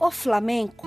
O flamenco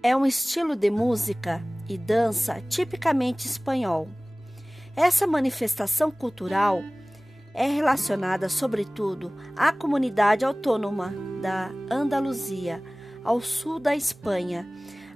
é um estilo de música e dança tipicamente espanhol. Essa manifestação cultural é relacionada, sobretudo, à comunidade autônoma da Andaluzia, ao sul da Espanha,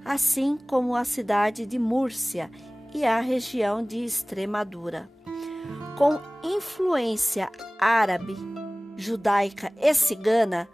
assim como à cidade de Múrcia e à região de Extremadura. Com influência árabe, judaica e cigana,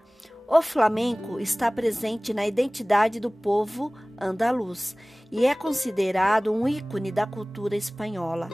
o flamenco está presente na identidade do povo andaluz e é considerado um ícone da cultura espanhola.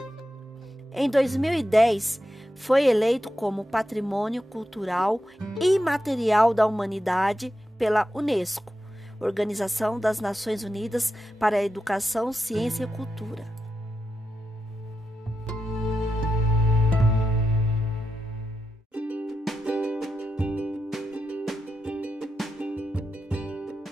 Em 2010, foi eleito como Patrimônio Cultural Imaterial da Humanidade pela Unesco, Organização das Nações Unidas para a Educação, Ciência e Cultura.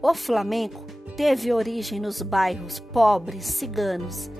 O flamenco teve origem nos bairros pobres ciganos,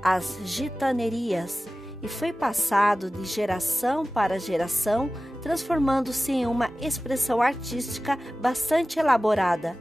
as gitanerias, e foi passado de geração para geração, transformando-se em uma expressão artística bastante elaborada.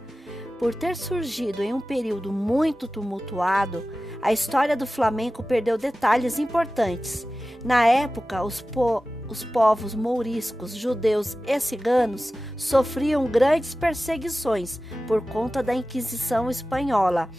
Por ter surgido em um período muito tumultuado, a história do flamenco perdeu detalhes importantes. Na época, os, po os povos mouriscos, judeus e ciganos sofriam grandes perseguições por conta da Inquisição espanhola.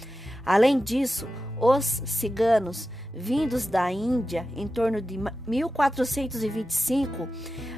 Além disso, os ciganos, vindos da Índia em torno de 1425,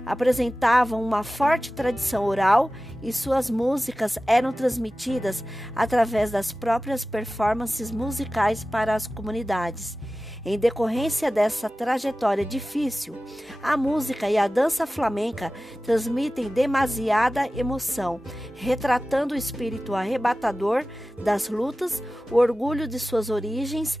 apresentavam uma forte tradição oral e suas músicas eram transmitidas através das próprias performances musicais para as comunidades. Em decorrência dessa trajetória difícil, a música e a dança flamenca transmitem demasiada emoção, retratando o espírito arrebatador das lutas, o orgulho de suas origens,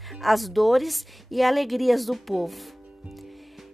as dores e alegrias do povo.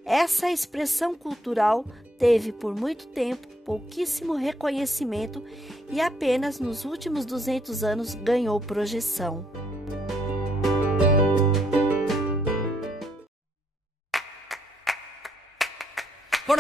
Essa expressão cultural teve por muito tempo pouquíssimo reconhecimento e apenas nos últimos 200 anos ganhou projeção.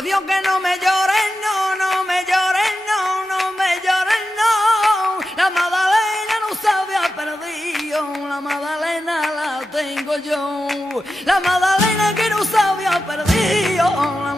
Dios que no me lloren, no, no me lloren, no, no me lloren, no. La Madalena no se había perdido, la Madalena la tengo yo. La Madalena que no se había perdido, la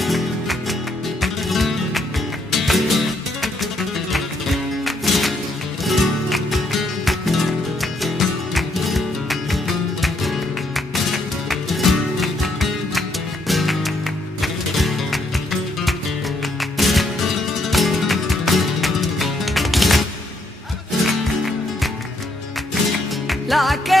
like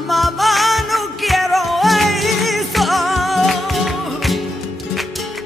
Mamá, no quiero eso.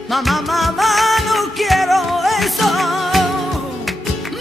Mamá, mamá, no quiero eso.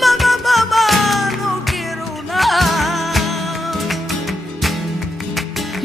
Mamá, mamá, no quiero nada.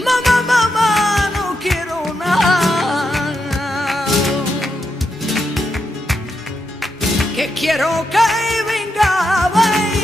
Mamá, mamá, no quiero nada. Que quiero que venga a verme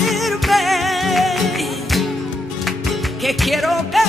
que quiero que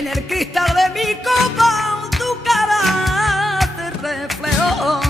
en el cristal de mi copa tu cara se reflejó.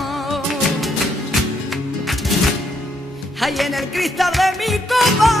Ahí en el cristal de mi copa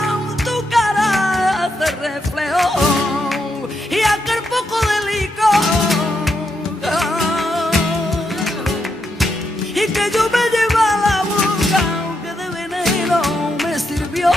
tu cara se reflejó y aquel poco de licor y que yo me lleva a la boca que de veneno me sirvió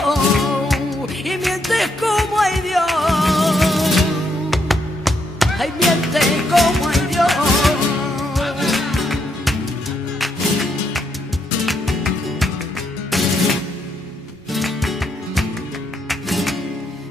y mientes como hay Dios ay mientes como hay Dios.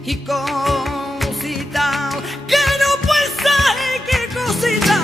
Y cosita que no puedes saber qué cosita.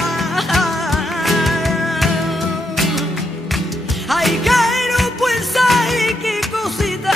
Ay que no puedes saber qué cosita.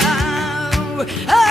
ay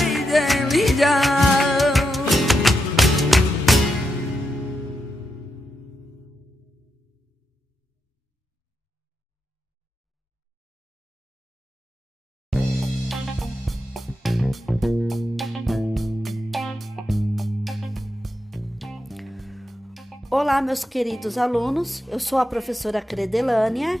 Olá, meus queridos alunos. Eu sou a professora Credelânia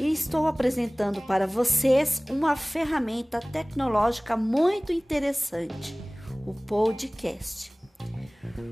e estou apresentando para vocês uma ferramenta tecnológica muito interessante, o podcast.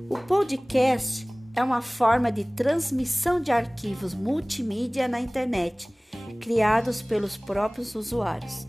O podcast é uma forma de transmissão de arquivos multimídia na internet, criados pelos próprios usuários.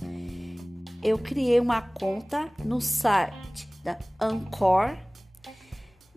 Eu criei uma conta no site da Anchor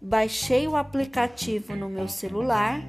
baixei o aplicativo no meu celular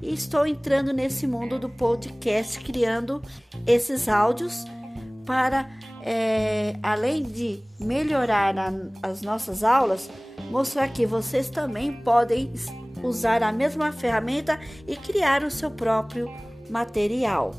e estou entrando nesse mundo do podcast, criando esses áudios para, é, além de melhorar na, as nossas aulas, mostrar que vocês também podem usar a mesma ferramenta e criar o seu próprio material.